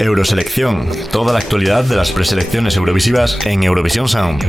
Euroselección, toda la actualidad de las preselecciones eurovisivas en Eurovisión Sound.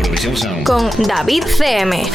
Con David CM.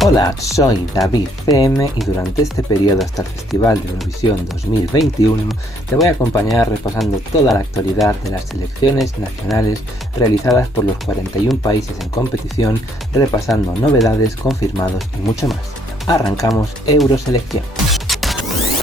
Hola, soy David CM y durante este periodo hasta el Festival de Eurovisión 2021 te voy a acompañar repasando toda la actualidad de las selecciones nacionales realizadas por los 41 países en competición, repasando novedades, confirmados y mucho más. Arrancamos Euroselección.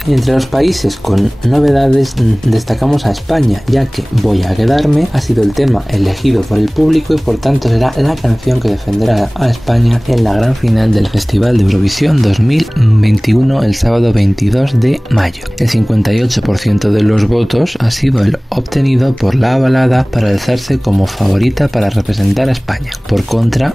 Entre los países con novedades destacamos a España, ya que Voy a quedarme ha sido el tema elegido por el público y por tanto será la canción que defenderá a España en la gran final del Festival de Eurovisión 2021 el sábado 22 de mayo. El 58% de los votos ha sido el obtenido por la balada para alzarse como favorita para representar a España. Por contra,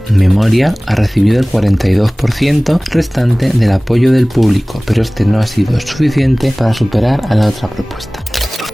Memoria ha recibido el 42% restante del apoyo del público, pero este no ha sido suficiente para superar a la otra propuesta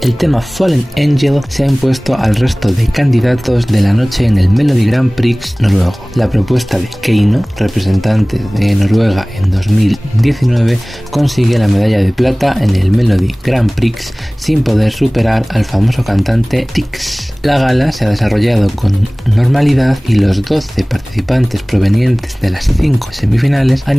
el tema Fallen Angel se ha impuesto al resto de candidatos de la noche en el Melody Grand Prix noruego. La propuesta de Keino, representante de Noruega en 2019, consigue la medalla de plata en el Melody Grand Prix sin poder superar al famoso cantante Tix. La gala se ha desarrollado con normalidad y los 12 participantes provenientes de las 5 semifinales han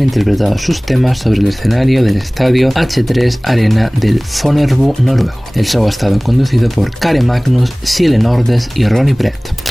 interpretado sus temas sobre el escenario del estadio H3 Arena del Fonerbu noruego. El show estado conducido por Kare Magnus, Sile Nordes y Ronnie Brett.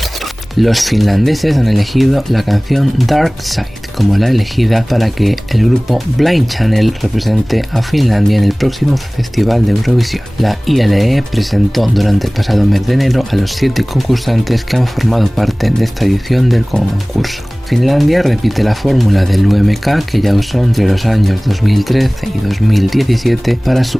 Los finlandeses han elegido la canción Dark Side como la elegida para que el grupo Blind Channel represente a Finlandia en el próximo Festival de Eurovisión. La ILE presentó durante el pasado mes de enero a los siete concursantes que han formado parte de esta edición del concurso. Finlandia repite la fórmula del UMK que ya usó entre los años 2013 y 2017 para su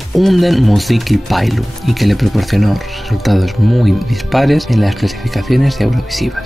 Unden Musikilpailu y que le proporcionó resultados muy dispares en las clasificaciones eurovisivas.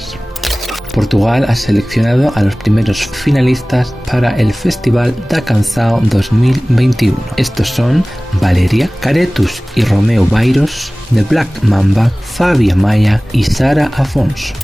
Portugal ha seleccionado a los primeros finalistas para el Festival da Canção 2021. Estos son Valeria Caretus y Romeo Bairos, The Black Mamba, Fabia Maya y Sara Afonso.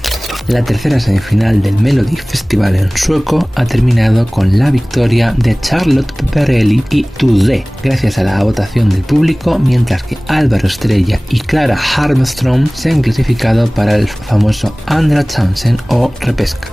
La tercera semifinal del Melody Festival en sueco ha terminado con la victoria de Charlotte Perelli y Tuze, gracias a la votación del público, mientras que Álvaro Estrella y Clara Harmström se han clasificado para el famoso Andra Chansen o repesca.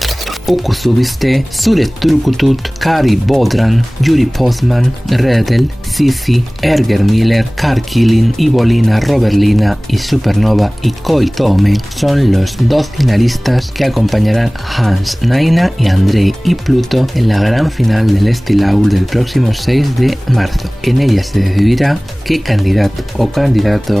Ukusubiste, Sure Turkutut, Kari Bodran, Yuri Postman, Redel, Sisi, Erger Miller, Kar Killing, Ibolina, Roberlina y Supernova y Koi Tome son los dos finalistas que acompañarán a Hans, Naina y Andrei y Pluto en la gran final del Estilaul del próximo 6 de marzo. En ella se decidirá qué candidato o candidato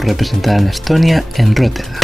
representará a Estonia en Rotterdam.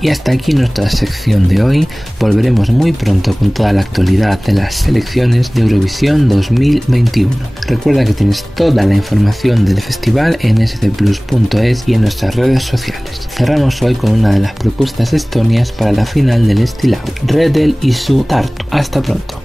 Y hasta aquí nuestra sección de hoy. Volveremos muy pronto con toda la actualidad de las selecciones de Eurovisión 2021. Recuerda que tienes toda la información del festival en scplus.es y en nuestras redes sociales. Cerramos hoy con una de las propuestas estonias para la final del Estilau, Redel y su Tartu. Hasta pronto.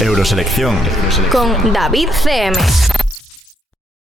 Euroselección. Con David CM.